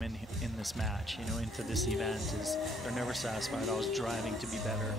in, in this match, you know, into this event is they're never satisfied, always driving to be better.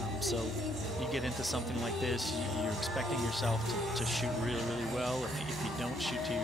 Um, so you get into something like this, you, are expecting yourself to, to, shoot really, really well. If, if you don't shoot to,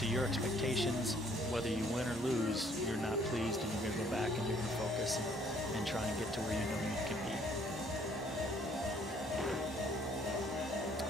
to your expectations, whether you win or lose, you're not pleased and you're going to go back and you're going to focus and, and try and get to where you know you can be.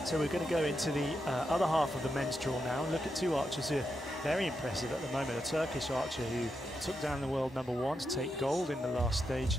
So we're going to go into the uh, other half of the men's draw now and look at two archers who are very impressive at the moment. A Turkish archer who took down the world number one to take gold in the last stage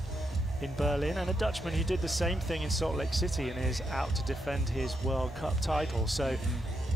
in Berlin, and a Dutchman who did the same thing in Salt Lake City and is out to defend his World Cup title. So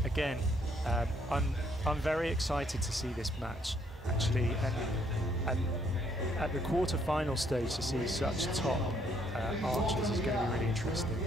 again, um, I'm, I'm very excited to see this match, actually, and, and at the quarter-final stage to see such top uh, archers is going to be really interesting.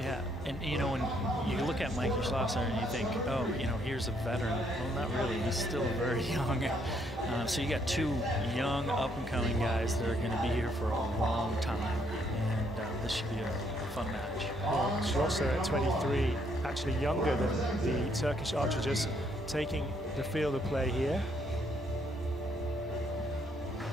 Yeah, and you know, when you look at Mikey Schloesser and you think, oh, you know, here's a veteran. Well, not really. He's still very young. Uh, so you got two young, up-and-coming guys that are going to be here for a long time, and uh, this should be a, fun match. Well, Schloesser at 23, actually younger than the Turkish archer, just taking the field of play here.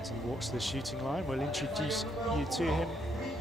As he walks the shooting line, we'll introduce you to him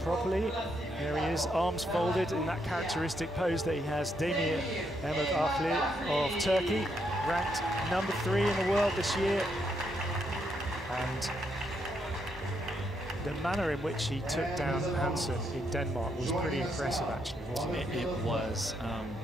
properly. There he is, arms folded in that characteristic pose that he has. Demir Elmaagacli of Turkey, ranked number three in the world this year. And the manner in which he took down Hansen in Denmark was pretty impressive, actually, wasn't it? It, it was. Um,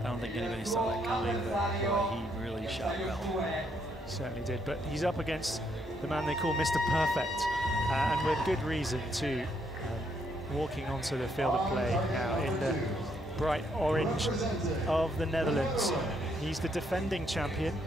I don't think anybody saw that coming, but boy, he really shot well. Certainly did. But he's up against the man they call Mr. Perfect, uh, and with good reason, too walking onto the field of play now in the bright orange of the Netherlands. He's the defending champion,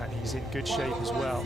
and he's in good shape as well.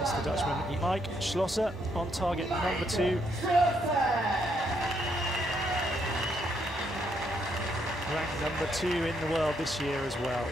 It's the Dutchman Mike Schloesser on target number two. Ranked number two in the world this year as well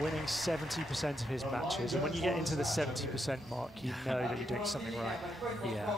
winning 70% of his matches. And when you get into the 70% mark, you know that you're doing something right. Yeah.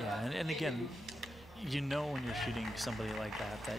Yeah, and, and again, you know when you're shooting somebody like that, that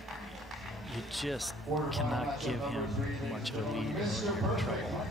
you just cannot give him much of a lead or in trouble.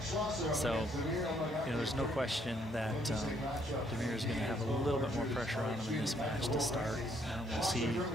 So, you know, there's no question that um, Demir is going to have a little bit more pressure on him in this match to start. We'll see. You know,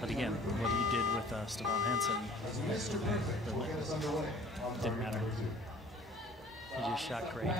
but again, what he did with uh, Stephan Hansen didn't matter. He just shot great.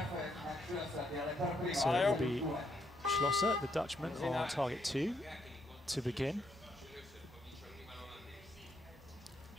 So it will be Schloesser, the Dutchman, on target two to begin.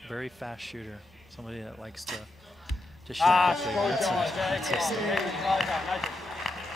Very fast shooter, somebody that likes to to shoot ah, quickly. That's, a, that's a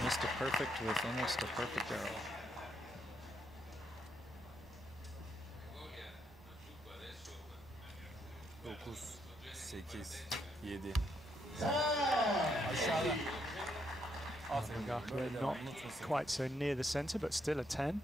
Mr. Perfect with almost a perfect arrow. Not quite so near the center, but still a 10.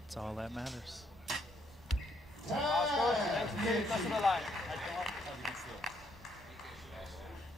That's all that matters.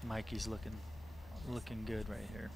Mikey's looking looking good right here.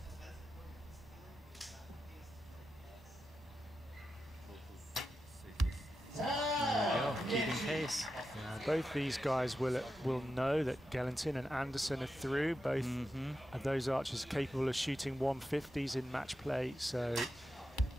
There we go, keeping pace. Yeah, both these guys will will know that Gellenthien and Anderson are through. Both mm -hmm. of those archers are capable of shooting 150s in match play. So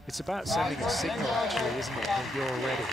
it's about sending a signal, actually, isn't it, that you're ready?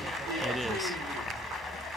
It is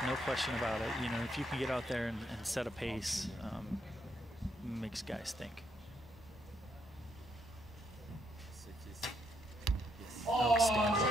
no question about it. You know, if you can get out there and, and set a pace, um, makes guys think. Outstanding.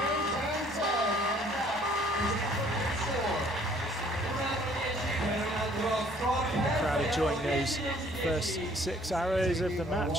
The crowd enjoying those first six arrows of the match.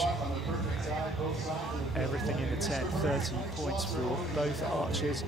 Everything in the 10, 30 points for both archers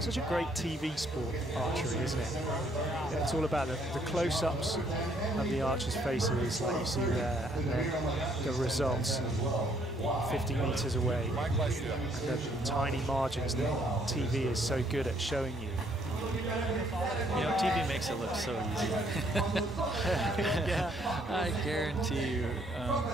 such a great TV sport, archery, isn't it? It's all about the, the close-ups of the archer's faces, like you see there, and then the results 50 meters away. And the tiny margins that TV is so good at showing you. You know, TV makes it look so easy. yeah. I guarantee you, um,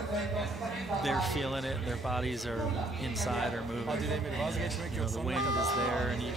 they're feeling it. Their bodies are inside or moving. You know, the wind is there, and you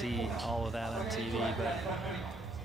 see all of that on TV. But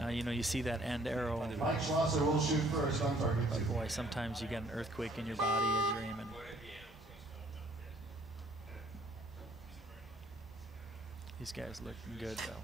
Uh, you know, you see that end arrow, and Mike Schloesser will shoot first on target two. boy, sometimes you get an earthquake in your body as you're aiming. These guys looking good though.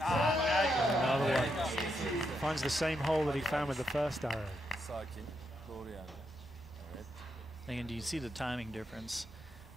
Another one. Finds the same hole that he found with the first arrow. Sakin. Doğru yerde. And you see the timing difference.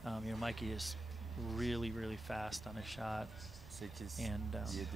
Um, you know, Mikey is really, really fast on his shot, and um, 7.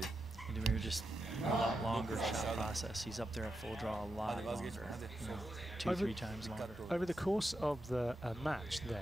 and Demir just a lot longer shot process. He's up there at full draw a lot longer, you know, two, Over- three times longer. Over the course of the uh, match, then,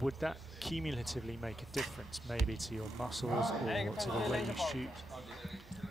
would that cumulatively make a difference, maybe to your muscles or to the way you shoot?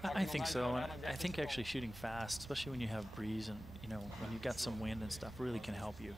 I I think so, and I think actually shooting fast, especially when you have breeze and you know when you've got some wind and stuff, really can help you.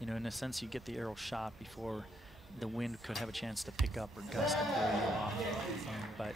You know, in a sense, you get the arrow shot before the wind could have a chance to pick up or gust and blow you off. Um, but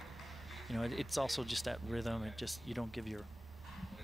you know, it, it's also just that rhythm. It just you don't give your,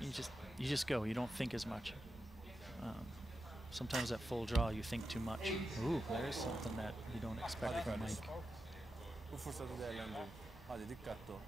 you just you just go. You don't think as much. Um, sometimes at full draw, you think too much. Ooh, there's something that you don't expect from kardeşim. Mike. Bu fırsatı değerlendirin. Hadi dikkatli ol.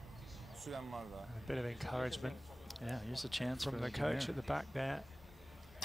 Süren var daha. A bit of encouragement Yeah, here's a chance from for the coach Demir. at the back there.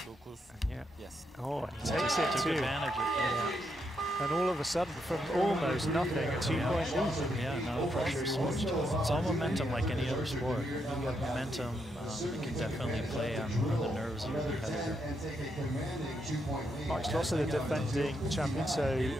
And yeah. Yes. Oh, and he takes it Took too. advantage of it. Yeah. And all of a sudden, from almost nothing, a two-point lead. Yeah, now the pressure switched. It's all momentum like any other sport. Momentum, um, it can definitely play on, on the nerves of your competitor. And take a commanding two-point lead. Mike Schloesser, the defending champion, so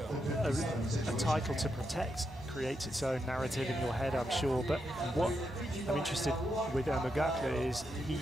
a, a title to protect creates its own narrative in your head, I'm sure. But what I'm interested with Elmaagacli is he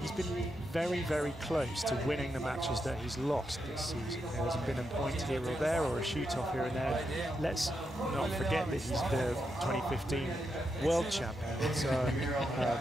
he's been very, very close to winning the matches that he's lost this season. There hasn't been a point here or there or a shoot off here and there. Let's not forget that he's the 2015 world champion, so uh,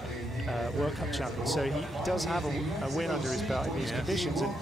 uh, World Cup champion. So he does have a, a win under his belt in these conditions, and,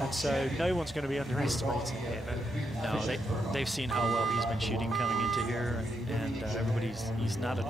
and so no one's going to be underestimating him. No, they, they've seen how well he's been shooting coming into here, and, and uh, everybody's, he's not a,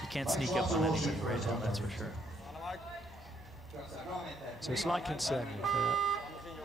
he can't sneak up on anybody right now, that's for sure. So a slight concern for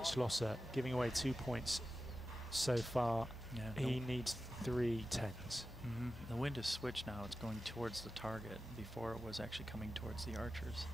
Schloesser, giving away two points so far. Yeah, He needs three tens. mhm. the wind has switched now, it's going towards the target. Before it was actually coming towards the archers.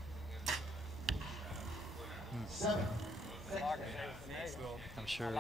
I'm sure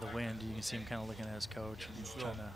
the wind, you can see him kind of looking at his coach and trying to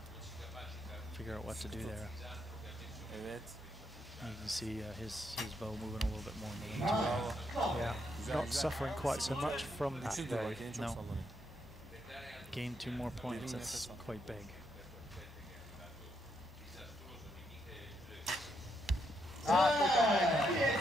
figure out what to do there. Evet. You can see uh, his, his bow moving a little bit more in the. Yeah, not suffering quite so much from that Üçüncü day. bak en çok No. sallanıyor. Gain two more points, that's quite big.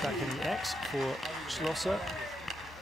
Back in the X for Schloesser.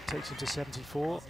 Takes him to 74.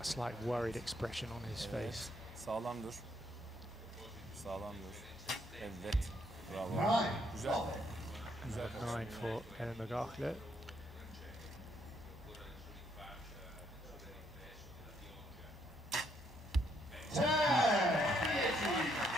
A slight worried expression on his face. Sağlam dur. Sağlam dur. Evet. Bravo. Nine. Güzel. Güzel kaç. Nine for Elmaagacli.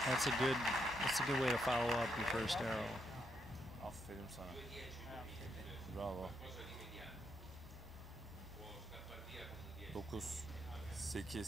That's a good that's a good way to follow up your first arrow. Aferin sana. Bravo. 9, 8,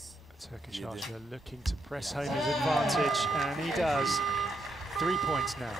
Turkish Yedi. archer looking to press home his advantage, and he does. Three points now.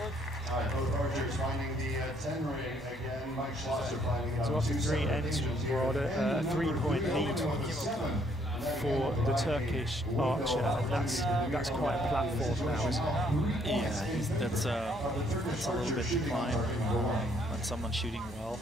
All right, both archers finding the uh, 10 rating again. Mike Schloesser finding So on after three ends, we're on a, a three-point lead for the Turkish archer, and that's that's quite a platform now, isn't it? Yeah, that's uh, that's a little bit decline on someone shooting well.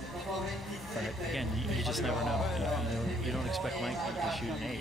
But again, you, you just never know. You, you, know, you don't expect Mike to shoot an eight.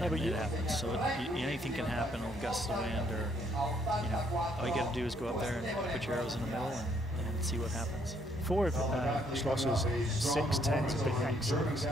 No, but it happens. So it, you, anything can happen. A gust of wind, or you know, all you got to do is go up there and put your arrows in the middle and, and see what happens. four of uh, Schloesser's six tens have been excellent.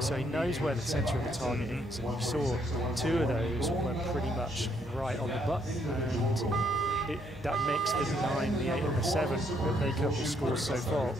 So he knows where the centre of the target is, and you saw two of those were pretty much right on the button, and it, that makes the nine, the eight, and the seven that make up the scores so far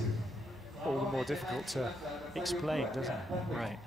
all the more difficult to explain, doesn't it? Right.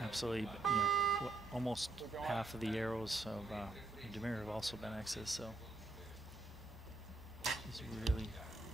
Absolutely. You know, almost half of the arrows of uh, Demir have also been X's, so he's really.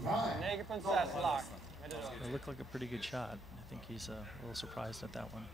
9.6 laag. It looked like a pretty good shot. I think he's uh, a little surprised at that one.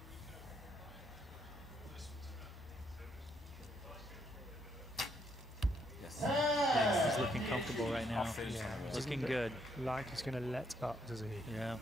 Yes. Looking comfortable comfortable right now. Aferin sana be. Looking Doesn't good. Like he's going to let up, does he? Yeah.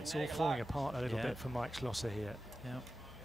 It's all falling apart a little Yeah. bit for Mike Schloesser here. Yeah.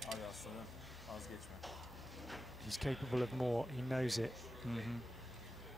Hadi aslanım. Vazgeçme. He's capable of more. He knows it. hmm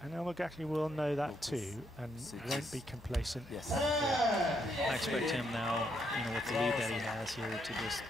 And Elmaagacli will know that too and won't be complacent. Yes. I expect him now, you know, with the lead that he has here, to just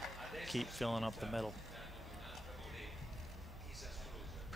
keep filling up the middle.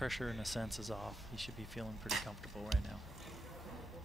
Pressure, in a sense, is off. He should be feeling pretty comfortable right now.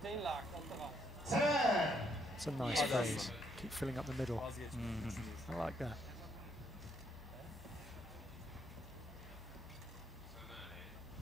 10 laag, komt eraf. Ten. It's a nice phrase. Keep filling up the middle. Mhm. I like that.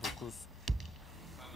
Dokuz.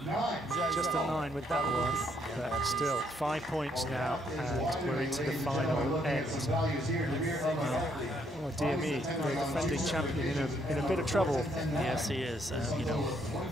Nine. Just a nine with that one, but still five points now, and we're into the final end. Some values here. Demir Elmaagacli. Oh dear me, the defending champion in a, in a bit of trouble. Yes, he is. Uh, you know,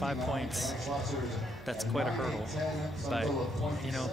five points, that's quite a hurdle. But, you know,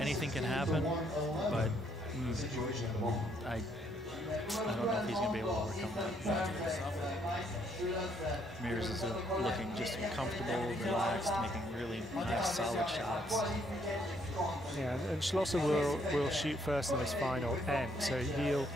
anything can happen. But mm, Situation at the moment. I, I don't know if he's going to be able to overcome that. Mears is looking just comfortable, relaxed, making really nice, solid shots. Yeah, and- Schloesser will, will shoot first in this final end, so he'll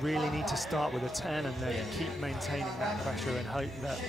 really need to start with a 10 and then keep maintaining that pressure and hope that,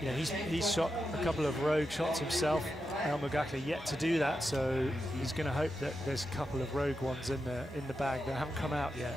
you know, he's, he's shot a couple of rogue shots himself. Elmaagacli yet to do that, so mm-hmm. he's going to hope that there's a couple of rogue ones in the in the bag that haven't come out yet.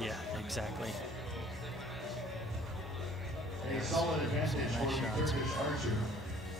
Yeah, exactly. A solid advantage for the Turkish archer.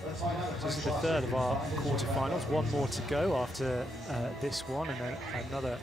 Let's find out if This is the third of our quarterfinals. One more to go after uh, this one, and then another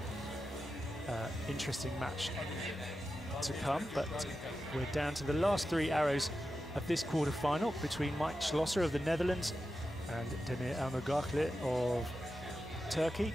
uh, interesting match to come. But we're down to the last three arrows of this quarterfinal between Mike Schloesser of the Netherlands and Demir Elmaagacli of Turkey.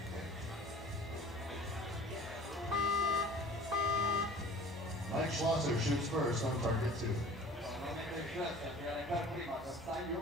Mike Schloesser shoots first on target two.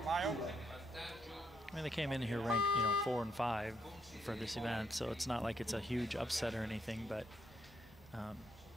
Mario? I mean, they came in here ranked, you know, four and five for this event, so it's not like it's a huge upset or anything, but um,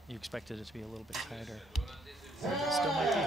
you expected it to be a little bit tighter. Still might be.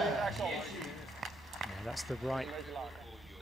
Yeah, that's the right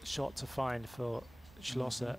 shot to find for Schloesser.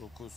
Dokuz.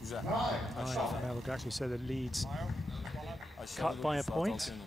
Güzel. Nine. Nine from Elmaagacli, so the leads Aşağıda Cut by a point. altı yönünde.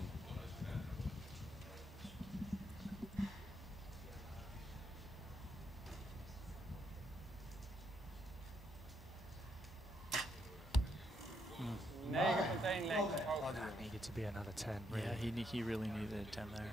Negen van 10 lengte. hoog. Hadi bakalım. needed to be another 10. Really. Yeah, he, he really needed a 10 there.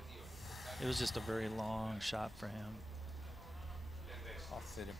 It was just a very long shot for him. Aferin.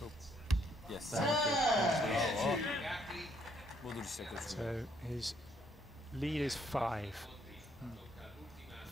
Çok. Yes. That looked good. Bravo. Budur işte koçum. So his lead is five.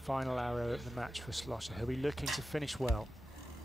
Final arrow at the match for Schloesser. He'll be looking to finish well.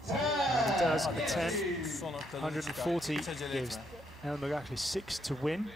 And he does a 10. Son 140 gives etme. El Magakli six to win.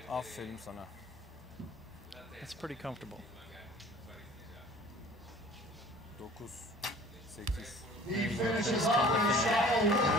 That's pretty comfortable. 9, 8. And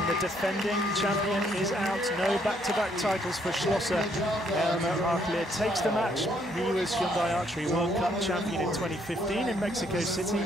the defending champion is out. No back-to-back titles for Schloesser. El Magakli takes the match. He was Hyundai Archery World Cup champion in 2015 in Mexico City.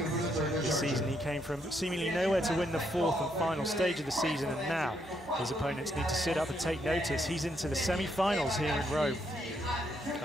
This season he came from seemingly nowhere to win the fourth and final stage of the season, and now his opponents need to sit up and take notice. He's into the semi-finals here in Rome.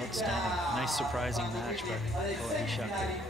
Outstanding. Nice surprising match, shocked it.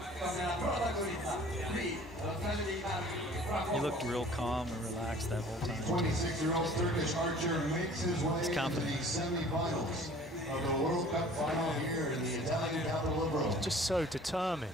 He looked real calm and relaxed that whole time. 26-year-old Turkish archer makes his way into the confident. semifinals of the World Cup final here in the Italian capital of Rome. Just so determined.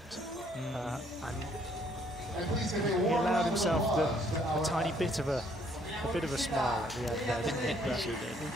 Uh, and And please give he allowed himself the, a tiny bit of a, a bit of a smile at the end there, didn't he? he sure did.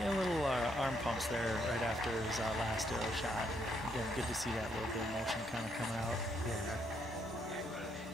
Yeah, a little uh, arm pumps there right after his uh, last arrow shot. Again, good to see that little bit of motion kind of come out. Yeah,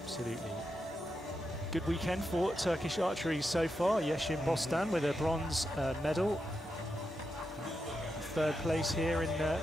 absolutely. Good weekend for Turkish archery so far. Yesim Bostan with a bronze uh, medal. Third place here in uh,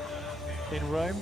in Rome.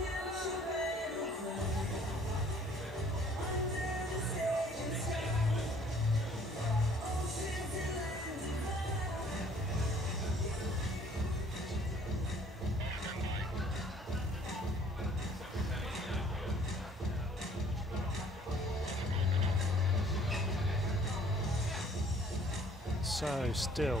So still.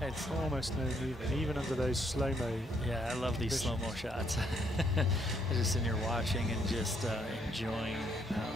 It's Almost no movement, even under those slow-mo. Yeah, I love these slow-mo shots. Just sitting here watching and just uh, enjoying um,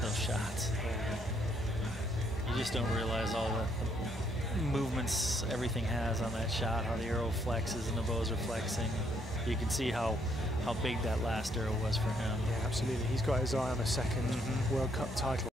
those shots. You just don't realize all the movements everything has on that shot, how the arrow flexes and the bows are flexing. You can see how, how big that last arrow was for him. Yeah, absolutely. He's got his eye on a 2nd Mhm. World Cup title.